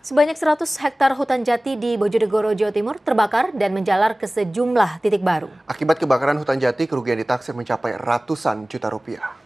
Sebanyak 100 hektar hutan jati di Bojonegoro, Jawa Timur terbakar dan menjalar ke sejumlah titik baru. Akibat kebakaran hutan jati, kerugian ditaksir mencapai ratusan juta rupiah.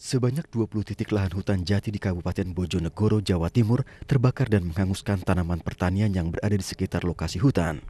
Sebanyak 20 titik lahan hutan jati di Kabupaten Bojonegoro, Jawa Timur terbakar dan menghanguskan tanaman pertanian yang berada di sekitar lokasi hutan.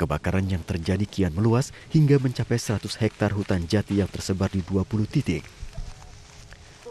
Kebakaran yang terjadi kian meluas hingga mencapai 100 hektar hutan jati yang tersebar di 20 titik.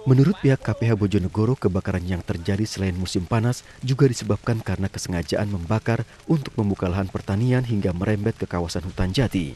Menurut pihak KPH Bojonegoro, kebakaran yang terjadi selain musim panas juga disebabkan karena kesengajaan membakar untuk membuka lahan pertanian hingga merembet ke kawasan hutan jati.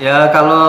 Ya kalau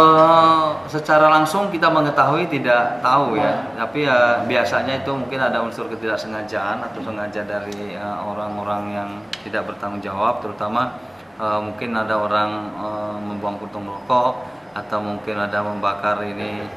secara langsung kita mengetahui tidak tahu ya, tapi ya biasanya itu mungkin ada unsur ketidaksengajaan atau sengaja dari orang-orang uh, yang tidak bertanggung jawab, terutama uh, mungkin ada orang uh, membuang puntung rokok atau mungkin ada membakar ini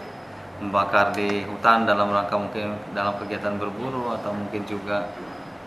membakar di hutan dalam rangka mungkin dalam kegiatan berburu atau mungkin juga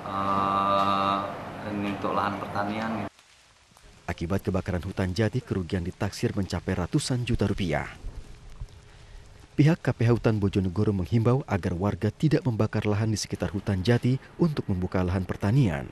uh, ini untuk lahan pertanian. Akibat kebakaran hutan jati, kerugian ditaksir mencapai ratusan juta rupiah. Pihak KPH Hutan Bojonegoro menghimbau agar warga tidak membakar lahan di sekitar hutan jati untuk membuka lahan pertanian.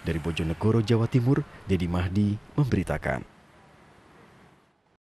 Dari Bojonegoro, Jawa Timur, Dedi Mahdi memberitakan.